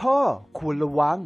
ข้อควรระวัง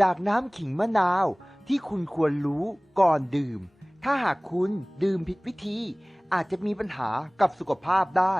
จากน้ำขิงมะนาวที่คุณควรรู้ก่อนดื่ม ถ้าหากคุณดื่มผิดวิธี อาจจะมีปัญหากับสุขภาพได้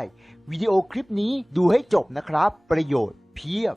วิดีโอคลิปนี้ดูให้จบนะครับ ประโยชน์เพียบ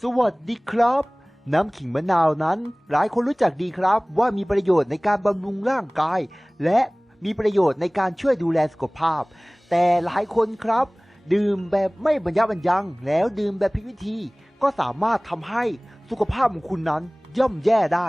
สวัสดีครับ น้ำขิงมะนาวนั้น หลายคนรู้จักดีครับ ว่ามีประโยชน์ในการบำรุงร่างกาย และมีประโยชน์ในการช่วยดูแลสุขภาพ แต่หลายคนครับ ดื่มแบบไม่บรรยะบรรยัง แล้วดื่มแบบผิดวิธี ก็สามารถทำให้สุขภาพของคุณนั้นย่อมแย่ได้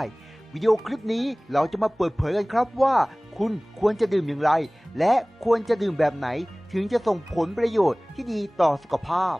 วิดีโอคลิปนี้เราจะมาเปิดเผยกันครับว่า คุณควรจะดื่มอย่างไร และควรจะดื่มแบบไหน ถึงจะส่งผลประโยชน์ที่ดีต่อสุขภาพ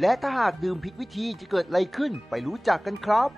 และถ้าหากดื่มผิดวิธีจะเกิดอะไรขึ้นไปรู้จักกันครับ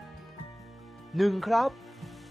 1. ครับ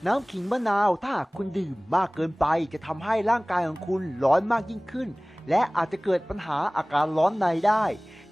น้ำขิงมะนาวถ้าหากคุณดื่มมากเกินไปจะทำให้ร่างกายของคุณร้อนมากยิ่งขึ้น และอาจจะเกิดปัญหาอาการร้อนในได้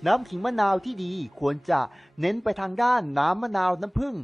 น้ำขิงมะนาวที่ดีควรจะเน้นไปทางด้านน้ำมะนาวน้ำผึ้ง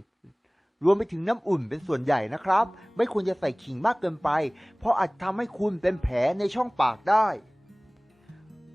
รวมไปถึงน้ำอุ่นเป็นส่วนใหญ่นะครับ ไม่ควรจะใส่ขิงมากเกินไป เพราะอาจทำให้คุณเป็นแผลในช่องปากได้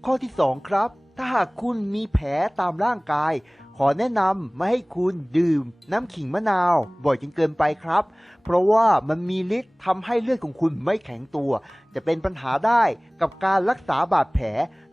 ข้อที่ 2 ครับ ถ้าหากคุณมีแผลตามร่างกาย ขอแนะนำไม่ให้คุณดื่ม น้ำขิงมะนาว บ่อยจนเกินไปครับ เพราะว่ามันมีฤทธิ์ทำให้เลือดของคุณไม่แข็งตัว จะเป็นปัญหาได้กับการรักษาบาดแผล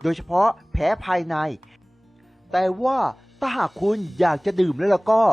โดยเฉพาะแผลภายใน แต่ว่าถ้าหากคุณอยากจะดื่มแล้วแล้วก็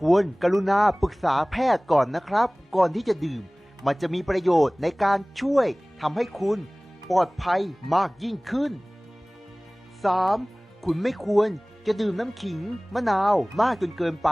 ควรกรุณาปรึกษาแพทย์ก่อนนะครับ ก่อนที่จะดื่ม มันจะมีประโยชน์ในการช่วยทำให้คุณปลอดภัยมากยิ่งขึ้น 3. คุณไม่ควร จะดื่มน้ำขิงมะนาวมากจนเกินไป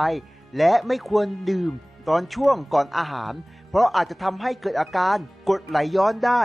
และไม่ควรดื่มตอนช่วงก่อนอาหาร เพราะอาจจะทำให้เกิดอาการกรดไหลย้อนได้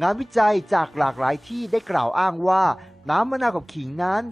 งานวิจัยจากหลากหลายที่ได้กล่าวอ้างว่า น้ำมะนาวกับขิงนั้น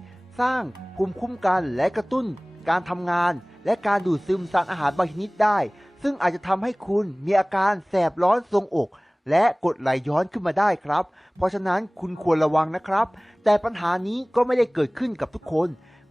สร้างภูมิคุ้มกันและกระตุ้น การทำงาน และการดูดซึมสารอาหารบางชนิดได้ ซึ่งอาจจะทำให้คุณมีอาการแสบร้อนทรงอกและกรดไหลย้อนขึ้นมาได้ครับ เพราะฉะนั้นคุณควรระวังนะครับ แต่ปัญหานี้ก็ไม่ได้เกิดขึ้นกับทุกคน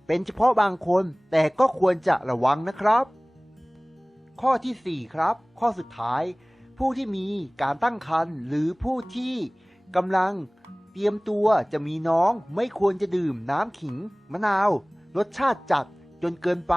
เป็นเฉพาะบางคนแต่ก็ควรจะระวังนะครับ ข้อทีสี่ 4 ครับ ข้อสุดท้าย ผู้ที่มีการตั้งครรภ์หรือผู้ที่กำลังเตรียมตัวจะมีน้องไม่ควรจะดื่มน้ำขิง มะนาว รสชาติจัดจนเกินไป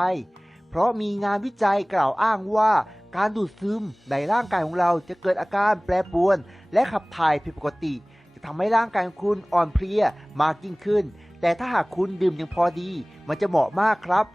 เพราะมีงานวิจัยกล่าวอ้างว่าการดูดซึมในร่างกายของเราจะเกิดอาการแปรปรวน และขับถ่ายผิดปกติ จะทำให้ร่างกายของคุณอ่อนเพลียมากยิ่งขึ้น แต่ถ้าหากคุณดื่มอย่างพอดี มันจะเหมาะมากครับ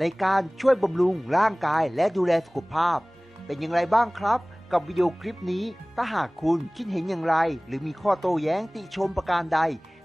ในการช่วยบำรุงร่างกายและดูแลสุขภาพ เป็นอย่างไรบ้างครับ กับวิดีโอคลิปนี้ ถ้าหากคุณคิดเห็นอย่างไร หรือมีข้อโต้แย้งติชมประการใด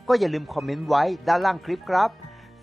ก็อย่าลืมคอมเมนต์ไว้ด้านล่างคลิปครับ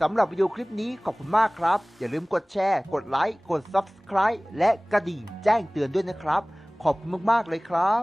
สำหรับวิดีโอคลิปนี้ขอบคุณมากครับ อย่าลืมกดแชร์ กดไลค์ กด Subscribe และกระดิ่งแจ้งเตือนด้วยนะครับ ขอบคุณมากๆเลยครับ